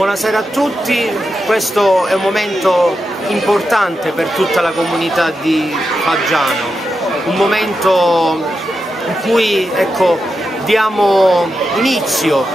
Buonasera a tutti, questo è un momento importante per tutta la comunità di Faggiano, un momento in cui ecco, diamo inizio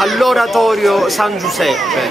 all'oratorio San Giuseppe.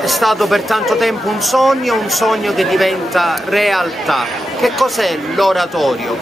È stato per tanto tempo un sogno, un sogno che diventa realtà. Che cos'è l'oratorio?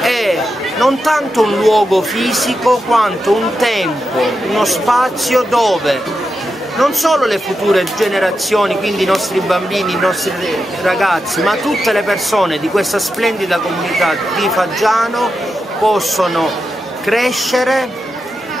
È non tanto un luogo fisico quanto un tempo, uno spazio dove non solo le future generazioni, quindi i nostri bambini, i nostri ragazzi, ma tutte le persone di questa splendida comunità di Faggiano possono crescere,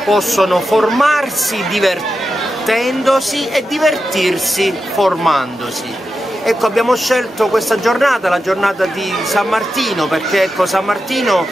possono formarsi divertendosi e divertirsi formandosi. Ecco, abbiamo scelto questa giornata, la giornata di San Martino, perché ecco, San Martino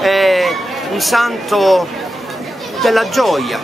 è un santo della gioia,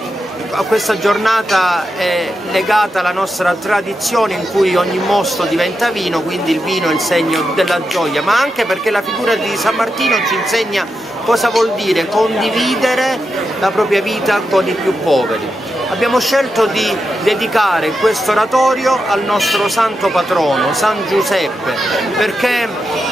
a questa giornata è legata la nostra tradizione in cui ogni mosto diventa vino, quindi il vino è il segno della gioia, ma anche perché la figura di San Martino ci insegna cosa vuol dire condividere la propria vita con i più poveri. Abbiamo scelto di dedicare questo oratorio al nostro santo patrono, San Giuseppe, perché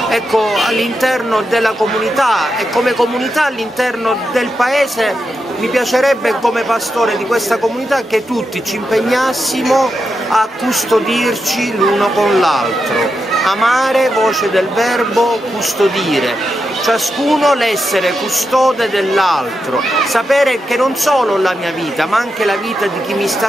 ecco, all'interno della comunità e come comunità all'interno del paese mi piacerebbe come pastore di questa comunità che tutti ci impegnassimo a custodirci l'uno con l'altro, amare voce del verbo custodire, ciascuno l'essere custode dell'altro, sapere che non solo la mia vita ma anche la vita di chi mi sta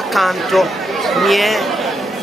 accanto mi è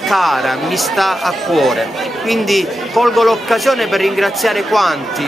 cara, mi sta a cuore. Quindi colgo l'occasione per ringraziare quanti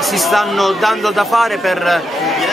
si stanno dando da fare per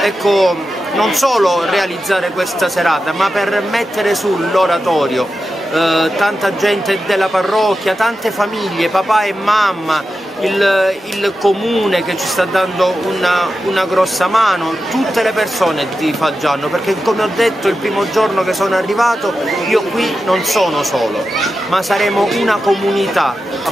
ecco, non solo realizzare questa serata, ma per mettere sull'oratorio eh, tanta gente della parrocchia, tante famiglie, papà e mamma, il, il comune che ci sta dando una, una, grossa mano, tutte le persone di Faggiano, perché come ho detto il primo giorno che sono arrivato, io qui non sono solo, ma saremo una comunità a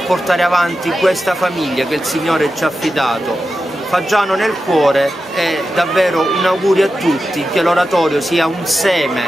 portare avanti questa famiglia che il Signore ci ha affidato Faggiano nel cuore e davvero un augurio a tutti che l'oratorio sia un seme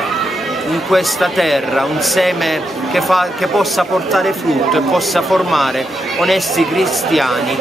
in questa terra, un seme che, fa, che possa portare frutto e possa formare onesti cristiani,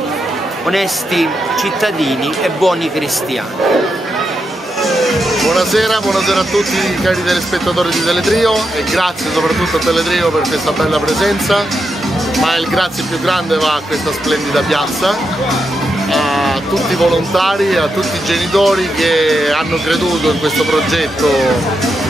onesti cittadini e buoni cristiani. Buonasera, buonasera a tutti cari telespettatori di Teletrio e grazie soprattutto a Teletrio per questa bella presenza, ma il grazie più grande va a questa splendida piazza tutti i volontari, a tutti i genitori che hanno creduto in questo progetto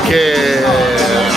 che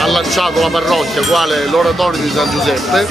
ha lanciato la parrocchia, quale l'oratorio di San Giuseppe.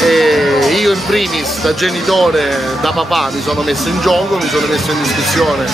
E io in primis da genitore, da papà mi sono messo in gioco, mi sono messo in discussione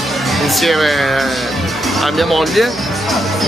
insieme a mia moglie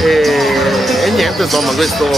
e, e niente insomma questo,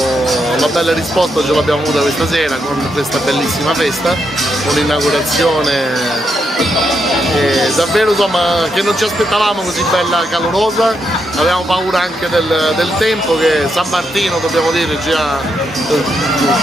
la bella risposta ce l'abbiamo avuta questa sera con questa bellissima festa, con l'inaugurazione e davvero insomma che non ci aspettavamo così bella calorosa. Avevamo paura anche del, del tempo che San Martino dobbiamo dire ci ha eh,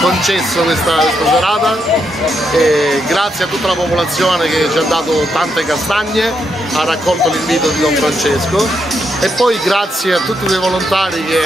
concesso questa, questa serata. E grazie a tutta la popolazione che ci ha dato tante castagne ha raccolto l'invito di Don Francesco. E poi grazie a tutti quei volontari che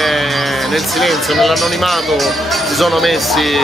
nel silenzio, nell'anonimato si sono messi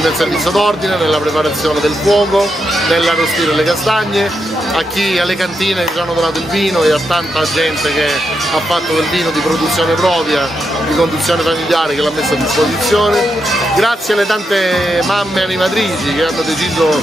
nel servizio d'ordine, nella preparazione del fuoco, nell'arrostire le castagne, a chi alle cantine ci hanno donato il vino e a tanta gente che ha fatto del vino di produzione propria, di conduzione familiare che l'ha messo a disposizione. Grazie alle tante mamme animatrici che hanno deciso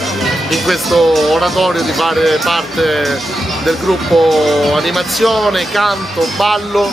in questo oratorio di fare parte del gruppo animazione, canto, ballo.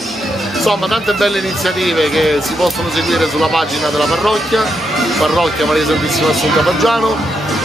Insomma tante belle iniziative che si possono seguire sulla pagina della parrocchia parrocchia Maria Santissima Assunta Paggiano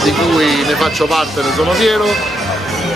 di cui ne faccio parte, ne sono fiero.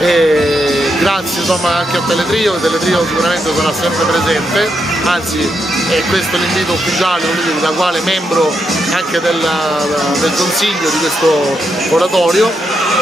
E grazie insomma anche a Teletrio, Teletrio sicuramente sarà sempre presente, anzi è questo l'invito ufficiale da quale membro anche della, del consiglio di questo oratorio,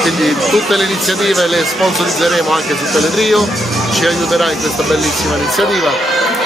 quindi tutte le iniziative le sponsorizzeremo anche su Teletrio, ci aiuterà in questa bellissima iniziativa.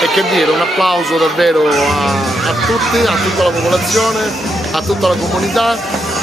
E che dire, un applauso davvero a, a tutti, a tutta la popolazione, a tutta la comunità,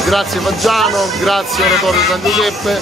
grazie Maggiano, grazie Oratorio San Giuseppe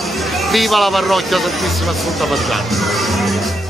Viva la parrocchia Santissima Assunta Paggiano!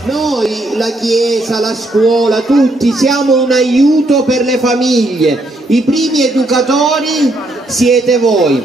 Noi, la Chiesa, la scuola, tutti siamo un aiuto per le famiglie. I primi educatori siete voi.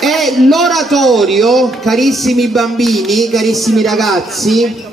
E l'oratorio, carissimi bambini, carissimi ragazzi,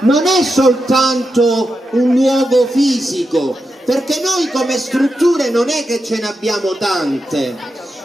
non è soltanto un luogo fisico, perché noi come strutture non è che ce ne abbiamo tante,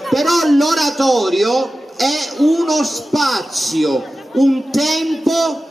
però l'oratorio è uno spazio, un tempo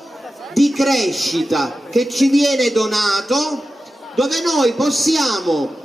di crescita che ci viene donato dove noi possiamo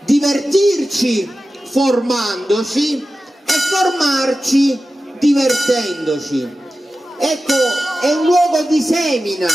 divertirci formandoci e formarci divertendoci. Ecco, è un luogo di semina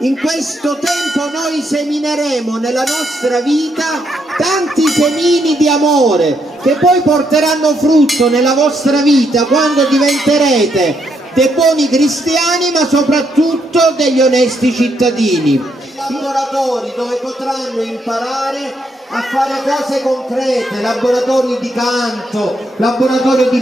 in questo tempo noi semineremo nella nostra vita tanti semini di amore che poi porteranno frutto nella vostra vita quando diventerete dei buoni cristiani ma soprattutto degli onesti cittadini. Laboratori dove potranno imparare a fare cose concrete, laboratori di canto, laboratorio di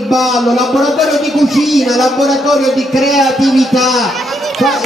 ballo, laboratorio di cucina, laboratorio di creatività,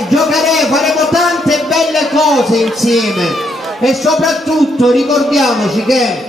giocare, faremo tante belle cose insieme e soprattutto ricordiamoci che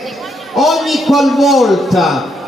ogni qualvolta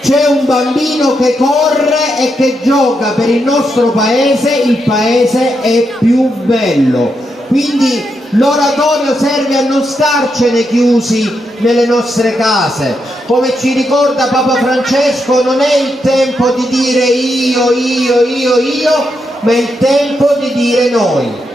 c'è un bambino che corre e che gioca per il nostro paese, il paese è più bello. Quindi l'oratorio serve a non starcene chiusi nelle nostre case. Come ci ricorda Papa Francesco, non è il tempo di dire io, io, io, io, ma è il tempo di dire noi.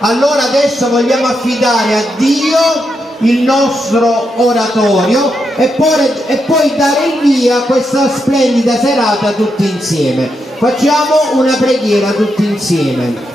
Allora adesso vogliamo affidare a Dio il nostro oratorio e poi, e poi dare il via questa splendida serata tutti insieme. Facciamo una preghiera tutti insieme.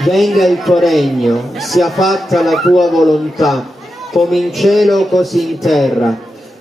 Venga il tuo regno, sia fatta la tua volontà, come in cielo così in terra.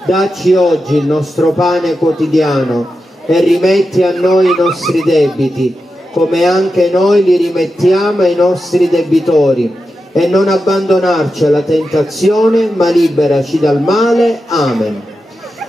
Dacci oggi il nostro pane quotidiano e rimetti a noi i nostri debiti come anche noi li rimettiamo ai nostri debitori e non abbandonarci alla tentazione, ma liberaci dal male. Amen.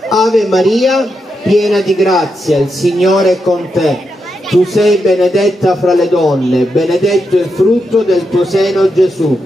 Ave Maria, piena di grazia, il Signore è con te. Tu sei benedetta fra le donne, benedetto il frutto del tuo seno Gesù.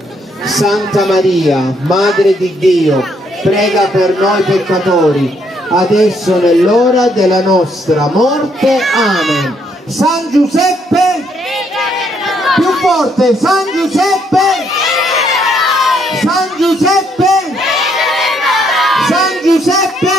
Santa Maria, Madre di Dio, prega per noi peccatori, adesso nell'ora della nostra morte. Amen. San Giuseppe. Più forte San Giuseppe. San Giuseppe. San Giuseppe.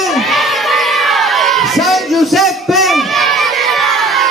San Giuseppe.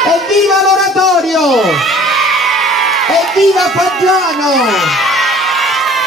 Evviva l'oratorio. Evviva Fagiano.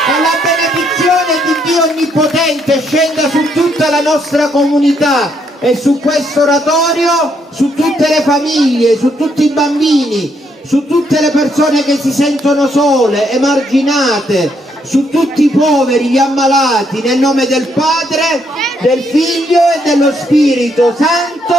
E la benedizione di Dio Onnipotente scenda su tutta la nostra comunità e su questo oratorio, su tutte le famiglie, su tutti i bambini, su tutte le persone che si sentono sole, emarginate, su tutti i poveri, gli ammalati, nel nome del Padre, del Figlio e dello Spirito Santo.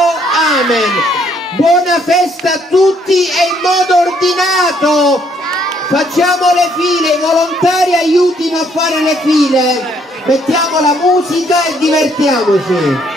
Amen. Buona festa a tutti e in modo ordinato. Facciamo le file, i volontari aiutino a fare le file. Mettiamo la musica e divertiamoci.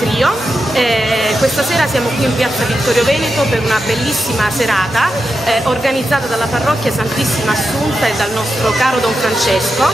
Teletrio. Eh, questa sera siamo qui in piazza Vittorio Veneto per una bellissima serata eh, organizzata dalla parrocchia Santissima Assunta e dal nostro caro Don Francesco.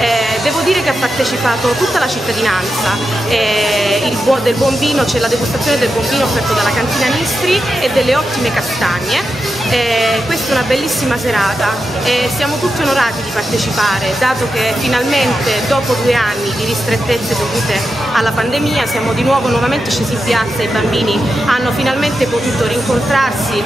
Eh, devo dire che ha partecipato tutta la cittadinanza, eh, buo, del buon vino, c'è la degustazione del buon vino offerto dalla cantina Nistri e delle ottime castagne. Eh, questa è una bellissima serata e siamo tutti onorati di partecipare, dato che finalmente dopo due anni di ristrettezze dovute alla pandemia siamo di nuovo nuovamente scesi in piazza e i bambini hanno finalmente potuto rincontrarsi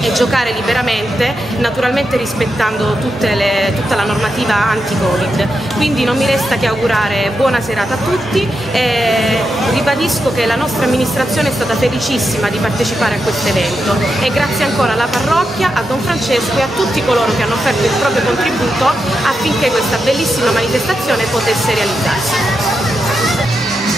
e giocare liberamente, naturalmente rispettando le, tutta la normativa anti-Covid. Quindi non mi resta che augurare buona serata a tutti e ribadisco che la nostra amministrazione è stata felicissima di partecipare a questo evento e grazie ancora alla parrocchia a Don Francesco e a tutti coloro che hanno offerto il proprio contributo affinché questa bellissima manifestazione potesse realizzarsi.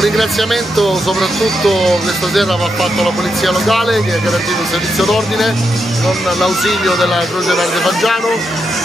Un ringraziamento soprattutto questa sera va fatto alla polizia locale che ha garantito il servizio d'ordine con l'ausilio della Croce Verde Faggiano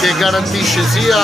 che garantisce sia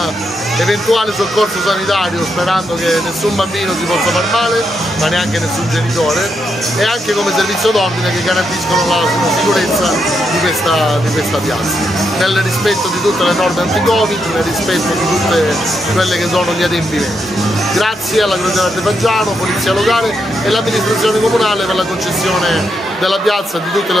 eventuale soccorso sanitario sperando che nessun bambino si possa far male ma neanche nessun genitore e anche come servizio d'ordine che garantiscono la sicurezza di questa, di questa piazza nel rispetto di tutte le norme anti-covid, nel rispetto di tutte quelle che sono gli adempimenti. Grazie alla Croce Verde Faggiano, Polizia Locale e l'amministrazione comunale per la concessione della piazza e di tutte le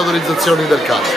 autorizzazioni del caso.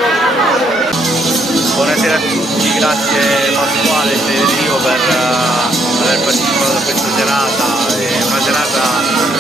Buonasera a tutti, grazie Pasquale e Federico per uh, aver partecipato a questa serata, è una serata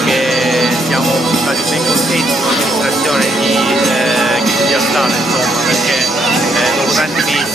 che siamo stati ben contenti con l'amministrazione di, eh, che sia stata insomma, perché eh, dopo tanti mesi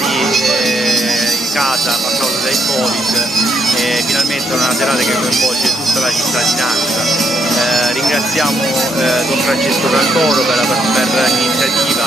del Covid eh, finalmente una serata che coinvolge tutta la cittadinanza. Eh, ringraziamo eh, Don Francesco Santoro per, per, per l'iniziativa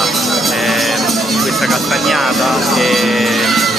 questa castagnata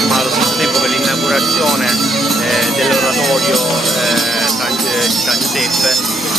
ma allo stesso tempo per l'inaugurazione eh, dell'oratorio eh, San, eh, Giuseppe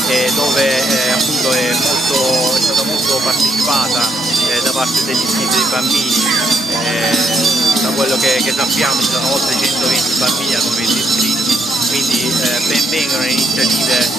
eh, dove eh, appunto è, molto, è, stata molto partecipata eh, da parte degli iscritti dei bambini da quello che, che, sappiamo ci sono oltre 120 bambini attualmente iscritti quindi ben vengano iniziative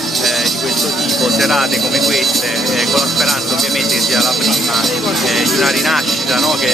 di questo tipo, serate come queste, con la speranza ovviamente che sia la prima di una rinascita no? che,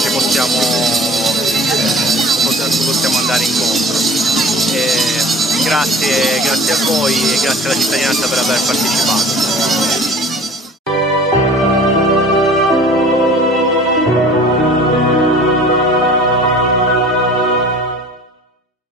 che possiamo, eh, possiamo, andare incontro. E grazie, grazie a voi e grazie alla cittadinanza per aver partecipato.